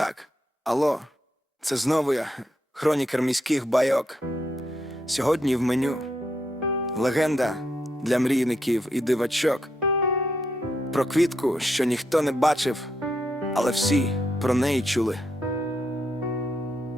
Так, алло, це знову я, хронікер міських байок. Сьогодні в меню легенда для мрійників і дивачок. Про квітку, що ніхто не бачив, але всі про неї чули.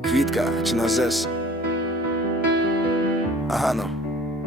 Квітка чи назес. Агану,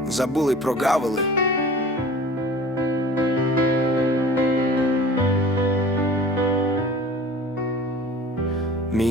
забули й прогавили.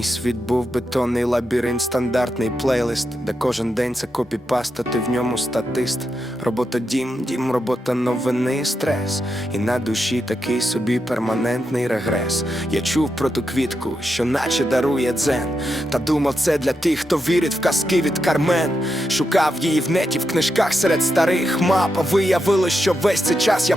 Світ був бетонний лабіринт, стандартний плейлист, де кожен день це копіпаста, ти в ньому статист. Робота дім, дім, робота новини, стрес. І на душі такий собі перманентний регрес. Я чув про ту квітку, що наче дарує дзен. Та думав, це для тих, хто вірить в казки від Кармен. Шукав її в неті в книжках серед старих мап. Виявилось, що весь цей час я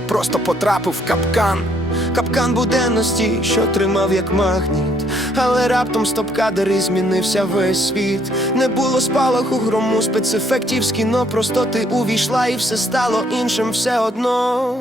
просто потрапив в капкан. Капкан буденності, що тримав як магніт, але раптом стоп-кадр змінився весь світ. Не було спалаху грому, спецефектів з кіно, просто ти увійшла і все стало іншим все одно.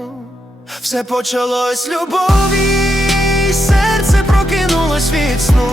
Все почалось любові, серце прокинулось від сну.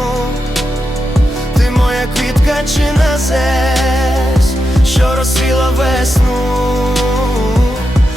Ти моя квітка чи назес, що розсвіла весну.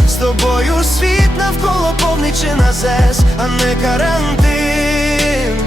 З тобою світ навколо повний чи назес, не карантин.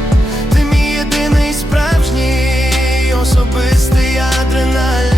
Ти мій єдиний справжній особистий адреналін.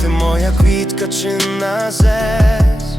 Ти моя квітка чи назес,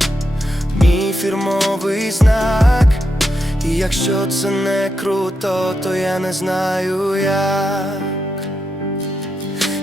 мій фірмовий знак. І якщо це не круто, то я не знаю як.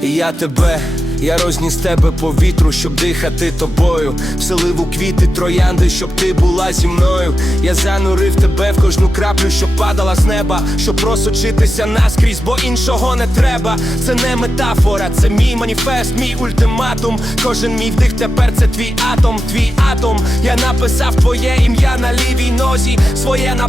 Я тебе, я розніс тебе по вітру, щоб дихати тобою. Вселив у квіти троянди, щоб ти була зі мною. Я занурив тебе в кожну краплю, що падала з неба, щоб просочитися наскрізь, бо іншого не треба. Це не метафора, це мій маніфест, мій ультиматум. Кожен мій вдих тепер це твій атом, твій атом. Я написав твоє ім'я на лівій нозі, своє на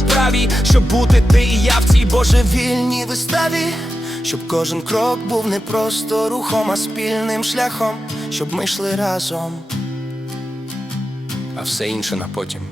правій, щоб бути ти і я в цій божевільній виставі. Щоб кожен крок був не просто рухом, а спільним шляхом, щоб ми йшли разом, а все інше на потім.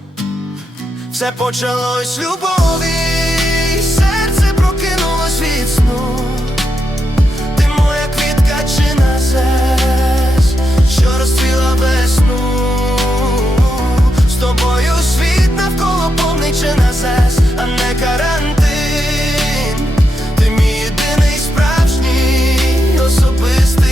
Все почалось любові любові,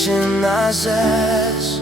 квітка чи назес,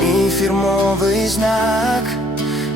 мій фірмовий знак.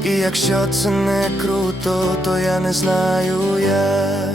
І якщо це не круто, то я не знаю як.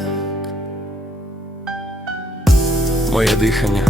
Моє дихання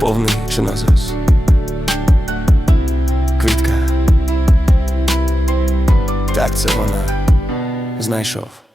повний чи назас. Квітка. Так це вона знайшов.